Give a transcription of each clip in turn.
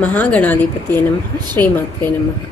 ಮಹಾಗಣಾಧಿಪತಿಯ ನಮಃ. ಶ್ರೀಮಾತ್ರೆ ನಮಃ.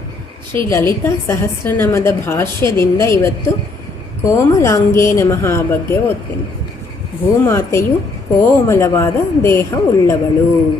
ಶ್ರೀ ಲಲಿತಾ ಸಹಸ್ರನಾಮದ ಭಾಷ್ಯದಿಂದ ಇವತ್ತು ಕೋಮಲಾಂಗೇ ನಮಃ ಬಗ್ಗೆ ಓದ್ತೇನೆ. ಭೂಮಾತೆಯು ಕೋಮಲವಾದ ದೇಹ ಉಳ್ಳವಳು.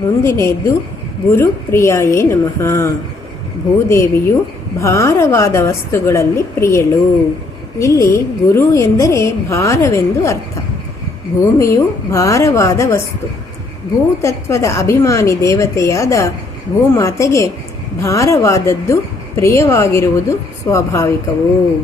ಮುಂದಿನದ್ದು, ಗುರುಪ್ರಿಯಾಯೇ ನಮಃ. ಭೂದೇವಿಯು ಭಾರವಾದ ವಸ್ತುಗಳಲ್ಲಿ ಪ್ರಿಯಳು. ಇಲ್ಲಿ ಗುರು ಎಂದರೆ ಭಾರವೆಂದು ಅರ್ಥ. ಭೂಮಿಯು ಭಾರವಾದ ವಸ್ತು. ಭೂತತ್ವದ ಅಭಿಮಾನಿ ದೇವತೆಯಾದ ಭೂಮಾತೆಗೆ ಭಾರವಾದದ್ದು ಪ್ರಿಯವಾಗಿರುವುದು ಸ್ವಾಭಾವಿಕವು.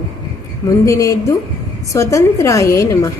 ಮುಂದಿನದ್ದು ಸ್ವತಂತ್ರಾಯೇ ನಮಃ.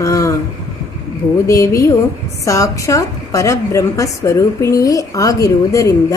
ಭೂದೇವಿಯು ಸಾಕ್ಷಾತ್ ಪರಬ್ರಹ್ಮ ಸ್ವರೂಪಿಣಿಯೇ ಆಗಿರುವುದರಿಂದ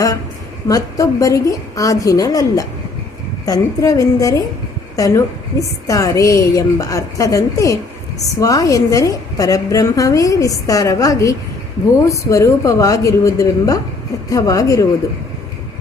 ಮತ್ತೊಬ್ಬರಿಗೆ ಆಧೀನಳಲ್ಲ. ತಂತ್ರವೆಂದರೆ ತನು ವಿಸ್ತಾರೆ ಎಂಬ ಅರ್ಥದಂತೆ ಸ್ವ ಎಂದರೆ ಪರಬ್ರಹ್ಮವೇ ವಿಸ್ತಾರವಾಗಿ ಭೂಸ್ವರೂಪವಾಗಿರುವುದೆಂಬ ಅರ್ಥವಾಗಿರುವುದು.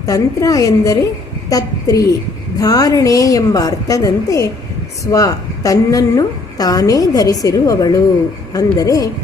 ತಂತ್ರ ಎಂದರೆ ತತ್ರಿ, ಧಾರಣೆ ಎಂಬ ಅರ್ಥದಂತೆ ಸ್ವ ತನ್ನನ್ನು ತಾನೇ ಧರಿಸಿರುವವಳು. ಅಂದರೆ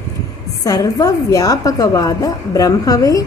ಸರ್ವವ್ಯಾಪಕವಾದ ಬ್ರಹ್ಮವೇ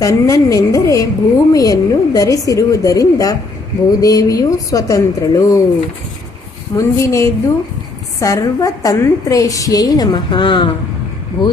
ತನ್ನನ್ನೆಂದರೆ ಭೂಮಿಯನ್ನು ಧರಿಸಿರುವುದರಿಂದ ಭೂದೇವಿಯು ಸ್ವತಂತ್ರಳು. ಮುಂದಿನದ್ದು ಸರ್ವತಂತ್ರೇಶ್ಯೈ ನಮಃ.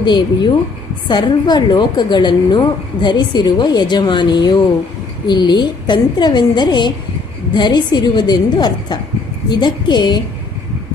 ಭೂದೇವಿಯು ಸರ್ವ ಲೋಕಗಳನ್ನು ಧರಿಸಿರುವ ಯಜಮಾನಿಯು. ಇಲ್ಲಿ ತಂತ್ರವೆಂದರೆ ಧರಿಸಿರುವುದೆಂದು ಅರ್ಥ. ಇದಕ್ಕೆ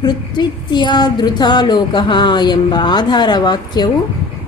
ಪೃಥ್ವಿತ್ಯಾದೃತಾಲೋಕ ಎಂಬ ಆಧಾರ ವಾಕ್ಯವು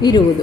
ಇರುವುದು.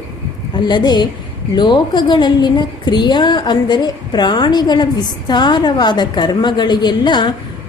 ಅಲ್ಲದೆ ಲೋಕಗಳಲ್ಲಿನ ಕ್ರಿಯಾ ಅಂದರೆ ಪ್ರಾಣಿಗಳ ವಿಸ್ತಾರವಾದ ಕರ್ಮಗಳಿಗೆಲ್ಲ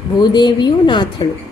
ಭೂದೇವಿಯೂ ನಾಥಳು.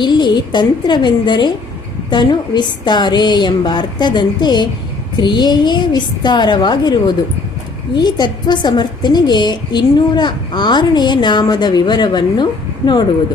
ಇಲ್ಲಿ ತಂತ್ರವೆಂದರೆ ತನು ವಿಸ್ತಾರೆ ಎಂಬ ಅರ್ಥದಂತೆ ಕ್ರಿಯೆಯೇ ವಿಸ್ತಾರವಾಗಿರುವುದು. ಈ ತತ್ವ ಸಮರ್ಥನೆಗೆ ಇನ್ನೂರ ಆರನೆಯ ನಾಮದ ವಿವರವನ್ನು ನೋಡುವುದು.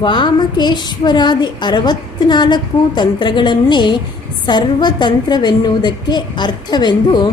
ವಾಮಕೇಶ್ವರಾದಿ ಅರವತ್ನಾಲ್ಕು ತಂತ್ರಗಳನ್ನೇ ಸರ್ವತಂತ್ರವೆನ್ನುವುದಕ್ಕೆ ಅರ್ಥವೆಂದು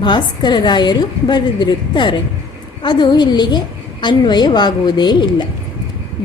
ಭಾಸ್ಕರರಾಯರು ಬರೆದಿರುತ್ತಾರೆ. ಅದು ಇಲ್ಲಿಗೆ ಅನ್ವಯವಾಗುವುದೇ ಇಲ್ಲ.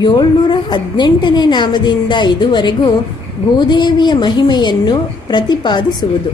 ಏಳ್ನೂರ ಹದಿನೆಂಟನೇ ನಾಮದಿಂದ ಇದುವರೆಗೂ ಭೂದೇವಿಯ ಮಹಿಮೆಯನ್ನು ಪ್ರತಿಪಾದಿಸುವುದು.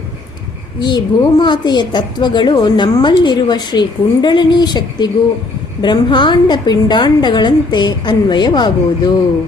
ಈ ಭೂಮಾತೆಯ ತತ್ವಗಳು ನಮ್ಮಲ್ಲಿರುವ ಶ್ರೀ ಕುಂಡಲಿನಿ ಶಕ್ತಿಗೂ ಬ್ರಹ್ಮಾಂಡ ಪಿಂಡಾಂಡಗಳಂತೆ ಅನ್ವಯವಾಗುವುದು.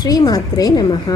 ಶ್ರೀಮಾತ್ರೇ ನಮಃ.